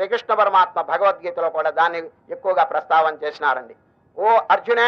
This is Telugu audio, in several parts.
శ్రీకృష్ణ పరమాత్మ భగవద్గీతలో కూడా దాన్ని ఎక్కువగా ప్రస్తావన చేసినారండి. ఓ అర్జునే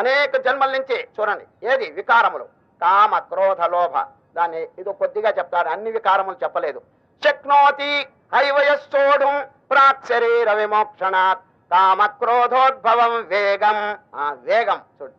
అనేక జన్మల నుంచి చూడండి ఏది? వికారములు. కామ క్రోధ లోభ. దాన్ని ఇది కొద్దిగా చెప్తారు అన్ని వికారములు చెప్పలేదు. శక్నోతి హైవయస్సోఢం ప్రాక్ శరీర విమోక్షణాత్ కామక్రోధోద్భవం వేగం. ఆ వేగం చూడు.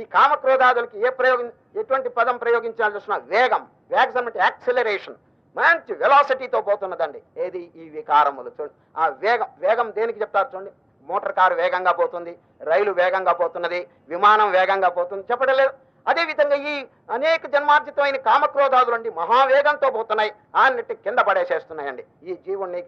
ఈ కామక్రోధాదులకి ఏ ప్రయోగం ఎటువంటి పదం ప్రయోగించాలి చూసిన వేగం. వేగం అంటే యాక్సిలరేషన్. మంచి వెలాసిటీతో పోతున్నదండి. ఏది? ఈ వికారములు. చూడండి ఆ వేగం వేగం దేనికి చెప్తారు చూడండి. మోటార్ కారు వేగంగా పోతుంది రైలు వేగంగా పోతున్నది విమానం వేగంగా పోతుంది. చెప్పడం లేదు. అదేవిధంగా ఈ అనేక జన్మార్జితమైన కామక్రోధాదులు అండి మహావేగంతో పోతున్నాయి. అన్నిటి కింద పడేసేస్తున్నాయండి. ఈ జీవుణ్ణి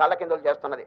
తలకిందులు చేస్తున్నది.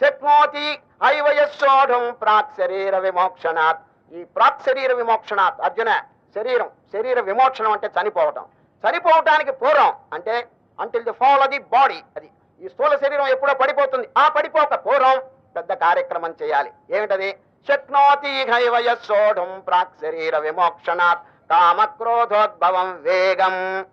శక్నోతి ఐవయస్సోఢం ప్రాక్ శరీర విమోక్షణాత్. ఈ ప్రాక్ శరీర విమోక్షణాత్ అర్జున శరీరం శరీర విమోక్షణం అంటే చనిపోవటం. చనిపోవటానికి పూర్వం అంటే until the fall the body అది ఈ స్థూల శరీరం ఎప్పుడో పడిపోతుంది. ఆ పడిపోక పూర్వం పెద్ద కార్యక్రమం చేయాలి. ఏమిటది? శక్నోతి హైవయస్సోఢం ప్రాక్ శరీర విమోక్షణాత్ కామక్రోధోద్భవం వేగం.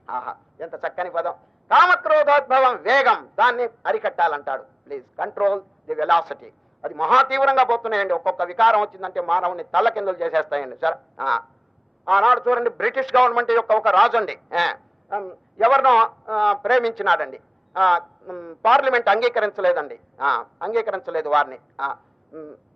ఆహా ఎంత చక్కని పదం. కామక్రోధోద్భవం వేగం. దాన్ని అరికట్టాలంటాడు. ప్లీజ్ కంట్రోల్ ది వెలాసిటీ అది మహా తీవ్రంగా పోతున్నాయండి. ఒక్కొక్క వికారం వచ్చిందంటే మానవుని తల్లకిందులు చేసేస్తాయండి. సార్. ఆ. ఆనాడు చూడండి బ్రిటిష్ గవర్నమెంట్ యొక్క ఒక రాజు అండి ఎవరినో ప్రేమించినాడండి. పార్లమెంట్ అంగీకరించలేదండి. అంగీకరించలేదు వారిని.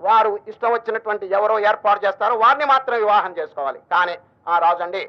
వారు ఇష్టం వచ్చినటువంటి ఎవరో ఏర్పాటు చేస్తారో వారిని మాత్రం వివాహం చేసుకోవాలి. కానీ ఆ రాజు అండి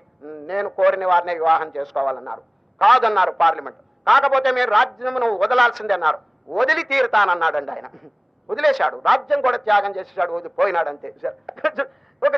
నేను కోరిన వారిని వివాహం చేసుకోవాలన్నారు. కాదన్నారు పార్లమెంట్. కాకపోతే మీరు రాజ్యమును వదలాల్సిందే అన్నారు. వదిలి తీరుతానన్నాడండి ఆయన. వదిలేశాడు. రాజ్యం కూడా త్యాగం చేసేసాడు వదిలిపోయినాడు అంతే ఒక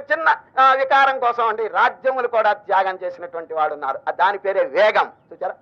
వికారం కోసం అండి రాజ్యములు కూడా త్యాగం చేసినటువంటి వాడు ఉన్నారు. దాని పేరే వేగం. చూచారా?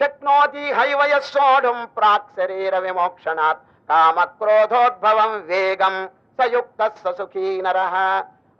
శక్నోతి హైవయస్సోఢం ప్రాక్ శరీర విమోక్షణాత్ కామ క్రోధోద్భవం వేగం సయుక్త ససుఖీనర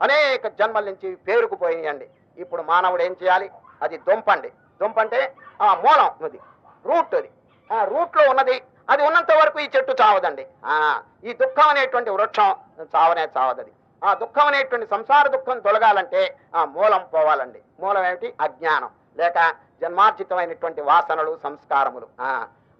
అనేక జన్మల నుంచి పేరుకుపోయినాయండి. ఇప్పుడు మానవుడు ఏం చేయాలి? అది దుంపండి. దుంపంటే ఆ మూలం అది రూట్ అది. ఆ రూట్లో ఉన్నది. అది ఉన్నంత వరకు ఈ చెట్టు చావదండి. ఆ ఈ దుఃఖం అనేటువంటి వృక్షం చావనే చావదది. ఆ దుఃఖం అనేటువంటి సంసార దుఃఖం తొలగాలంటే ఆ మూలం పోవాలండి. మూలం ఏమిటి? అజ్ఞానం. లేక జన్మార్జితమైనటువంటి వాసనలు సంస్కారములు.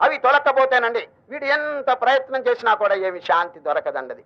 అవి తొలకపోతేనండి వీడు ఎంత ప్రయత్నం చేసినా కూడా ఏమి శాంతి దొరకదండది.